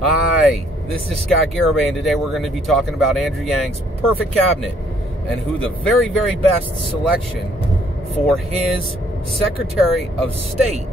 Hi, this is Scott Garibay, and today we're going to be talking about Andrew Yang's perfect cabinet and who the very, very best selection for his Secretary of State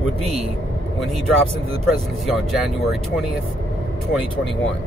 would be when he drops into the presidency on January 20th, 2021.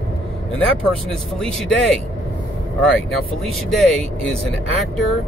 And that person is Felicia Day. All right, now Felicia Day is an actor,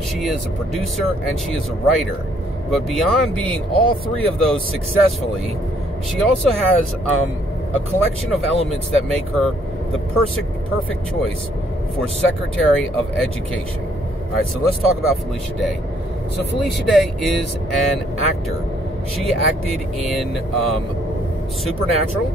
she is a producer, and she is a writer. But beyond being all three of those successfully, she also has um, a collection of elements that make her the perfect, perfect choice for Secretary of Education. All right, so let's talk about Felicia Day. So Felicia Day is an actor. She acted in um, Supernatural,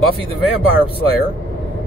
Buffy the Vampire Slayer,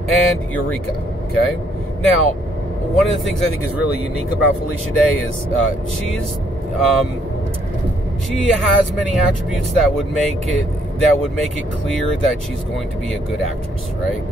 and Eureka. Okay. Now, one of the things I think is really unique about Felicia Day is uh, she's um, she has many attributes that would make it that would make it clear that she's going to be a good actress, right?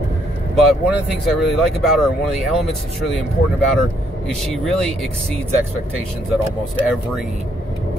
But one of the things I really like about her, and one of the elements that's really important about her, is she really exceeds expectations at almost every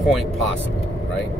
point possible, right?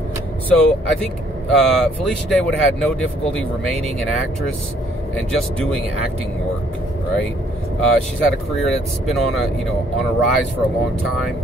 So I think uh, Felicia Day would have had no difficulty remaining an actress and just doing acting work, right? Uh, she's had a career that's been on a you know on a rise for a long time,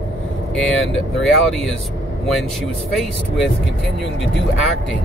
and the reality is when she was faced with continuing to do acting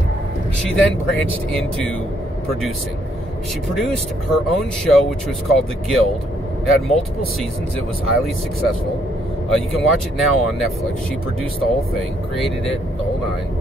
she then branched into producing. She produced her own show, which was called The Guild. It had multiple seasons. It was highly successful. Uh, you can watch it now on Netflix. She produced the whole thing, created it, the whole nine.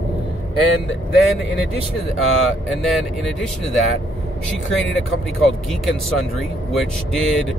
And then, in addition to, uh, and then in addition to that, she created a company called Geek and Sundry, which did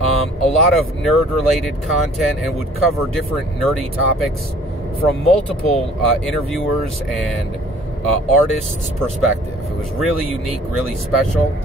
um, a lot of nerd-related content and would cover different nerdy topics from multiple uh, interviewers and uh, artist's perspective. It was really unique, really special.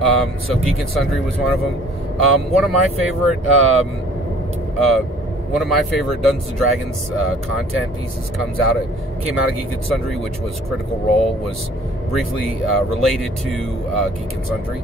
Um, so Geek and Sundry was one of them. Um, one of my favorite, um, uh, one of my favorite Dungeons and Dragons uh, content pieces comes out. It came out of Geek and Sundry, which was Critical Role, was briefly uh, related to uh, Geek and Sundry.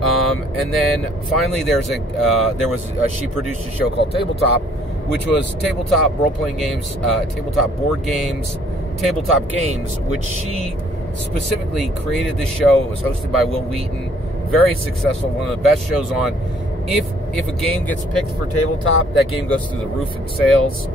Um, and then finally, there's a uh, there was a, she produced a show called Tabletop, which was tabletop role playing games, tabletop board games tabletop games, which she specifically created this show. It was hosted by Wil Wheaton. Very successful, one of the best shows on. If if a game gets picked for tabletop, that game goes through the roof in sales.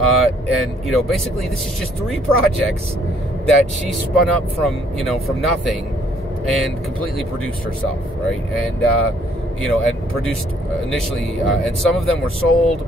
Uh, and you know, basically, this is just three projects that she spun up from you know from nothing and completely produced herself, right? And uh, you know, and produced initially, uh, and some of them were sold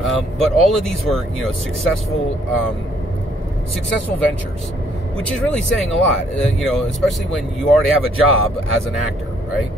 um, but all of these were, you know, successful, um, successful ventures, which is really saying a lot. Uh, you know, especially when you already have a job as an actor, right?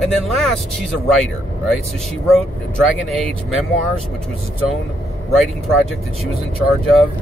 And then last, she's a writer, right? So she wrote Dragon Age Memoirs, which was its own writing project that she was in charge of.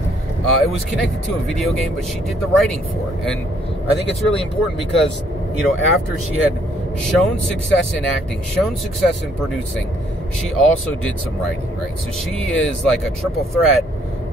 Uh, it was connected to a video game, but she did the writing for it. And I think it's really important because, you know, after she had shown success in acting, shown success in producing, she also did some writing, right? So she is like a triple threat,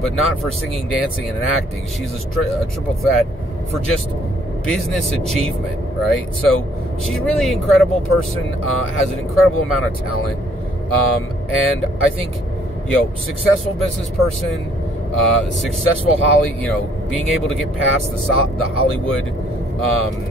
but not for singing, dancing, and acting. She's a, tri- a triple threat for just business achievement, right? So she's really incredible person, uh, has an incredible amount of talent, um, and I think you know, successful business person, uh, successful Holly, you know, being able to get past the the Hollywood, um,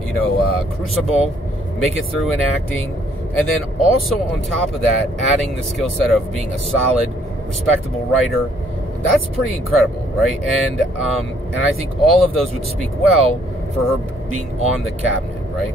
you know, uh, crucible, make it through in acting and then also on top of that, adding the skill set of being a solid, respectable writer. That's pretty incredible, right? And um, and I think all of those would speak well for her being on the cabinet, right?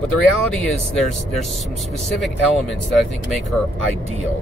But the reality is, there's there's some specific elements that I think make her ideal,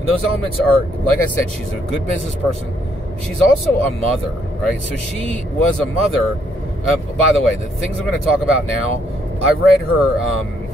and those elements are, like I said, she's a good business person. She's also a mother, right? So she was a mother. Uh, by the way, the things I'm going to talk about now, I read her. Um,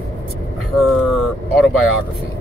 her autobiography.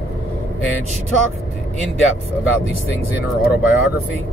And she talked in depth about these things in her autobiography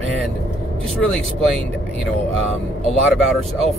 and just really explained, you know, um, a lot about herself.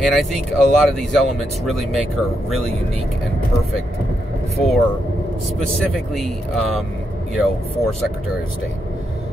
And I think a lot of these elements really make her really unique and perfect for specifically, um, you know, for Secretary of State.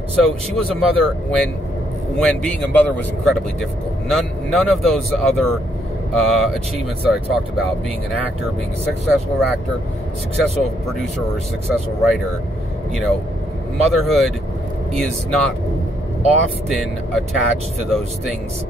So she was a mother when when being a mother was incredibly difficult. None none of those other uh, achievements that I talked about being an actor, being a successful actor, successful producer, or a successful writer. You know, motherhood is not often attached to those things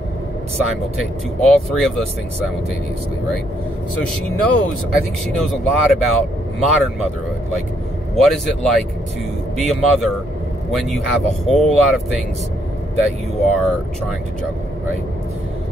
simultaneous to all three of those things simultaneously, right? So she knows. I think she knows a lot about modern motherhood. Like, what is it like to be a mother when you have a whole lot of things that you are trying to juggle, right?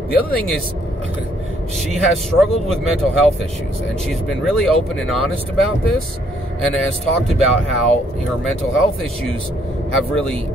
The other thing is. she has struggled with mental health issues, and she's been really open and honest about this, and has talked about how her mental health issues have really,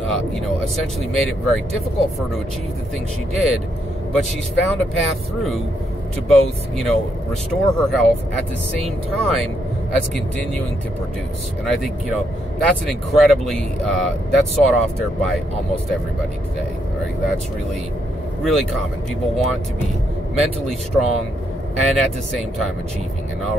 uh, you know, essentially made it very difficult for her to achieve the things she did. But she's found a path through to both, you know, restore her health at the same time as continuing to produce. And I think, you know, that's an incredibly, uh, that's sought after by almost everybody today, right? That's really, really common. People want to be mentally strong and at the same time achieving and not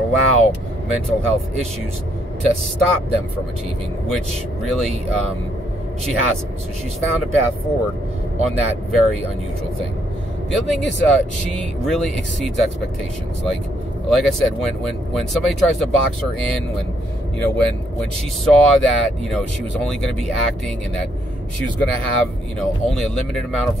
allow mental health issues to stop them from achieving, which really um, she hasn't. So she's found a path forward on that very unusual thing. The other thing is uh, she really exceeds expectations. Like like I said, when when when somebody tries to box her in, when you know when when she saw that you know she was only going to be acting and that she was going to have you know only a limited amount of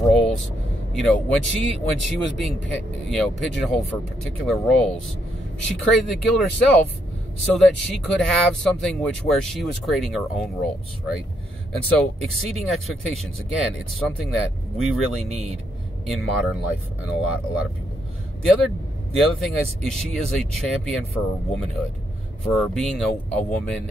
roles, you know when she when she was being you know pigeonholed for particular roles, she created the guild herself so that she could have something which where she was creating her own roles, right? And so exceeding expectations, again, it's something that we really need in modern life and a lot a lot of people. The other the other thing is is she is a champion for womanhood, for being a, a woman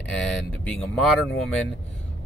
and being a modern woman.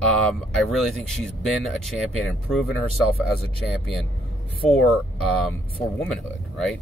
Um, I really think she's been a champion and proven herself as a champion for um, for womanhood, right?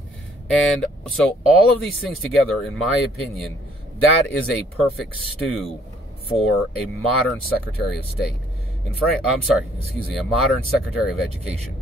And so all of these things together, in my opinion, that is a perfect stew for a modern Secretary of State. And frank, I'm sorry, excuse me, a modern Secretary of Education.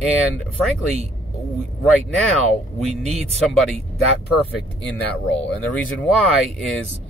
And frankly, we, right now we need somebody that perfect in that role. And the reason why is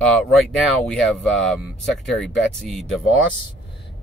uh, right now we have um, Secretary Betsy DeVos,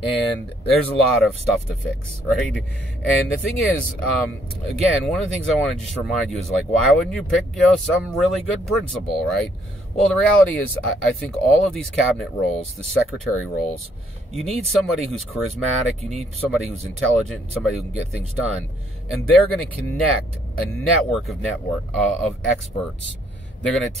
and there's a lot of stuff to fix, right? And the thing is, um, again, one of the things I want to just remind you is like, why wouldn't you pick you know some really good principal, right? Well, the reality is, I, I think all of these cabinet roles, the secretary roles, you need somebody who's charismatic, you need somebody who's intelligent, somebody who can get things done, and they're going to connect a network of network uh, of experts. They're going to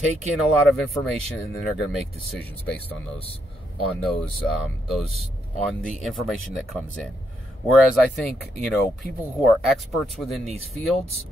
take in a lot of information, and then they're going to make decisions based on those on those um, those on the information that comes in. Whereas I think you know people who are experts within these fields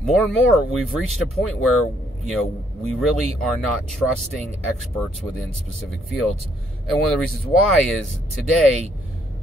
more and more we've reached a point where you know we really are not trusting experts within specific fields. And one of the reasons why is today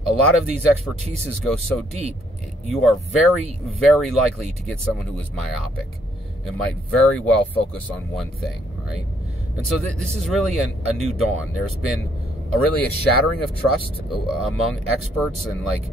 a lot of these expertises go so deep you are very very likely to get someone who is myopic and might very well focus on one thing right? And so th this is really an, a new dawn. There's been a really a shattering of trust uh, among experts and like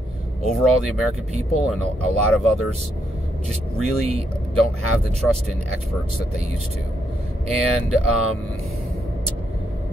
overall the american people and a, a lot of others just really don't have the trust in experts that they used to. And um,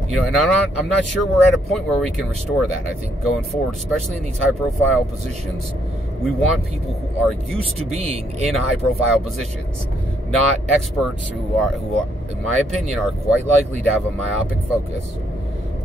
you know, and I'm not I'm not sure we're at a point where we can restore that. I think going forward, especially in these high profile positions, we want people who are used to being in high profile positions, not experts who are who are, in my opinion are quite likely to have a myopic focus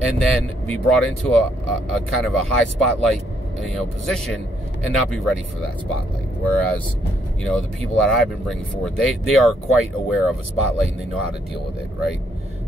and then be brought into a, a, a kind of a high spotlight you know position and not be ready for that spotlight. Whereas you know, the people that I've been bringing forward, they, they are quite aware of a spotlight and they know how to deal with it, right?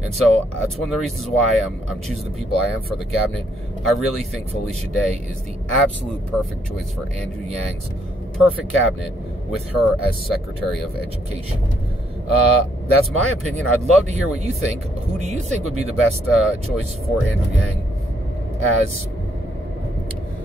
And so that's one of the reasons why I'm, I'm choosing the people I am for the cabinet. I really think Felicia Day is the absolute perfect choice for Andrew Yang's perfect cabinet with her as Secretary of Education. Uh, that's my opinion. I'd love to hear what you think. Who do you think would be the best uh, choice for Andrew Yang as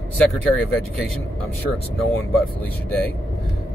Secretary of Education? I'm sure it's no one but Felicia Day.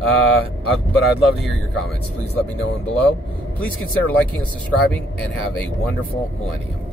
Uh, but I'd love to hear your comments. Please let me know in below. Please consider liking and subscribing, and have a wonderful millennium.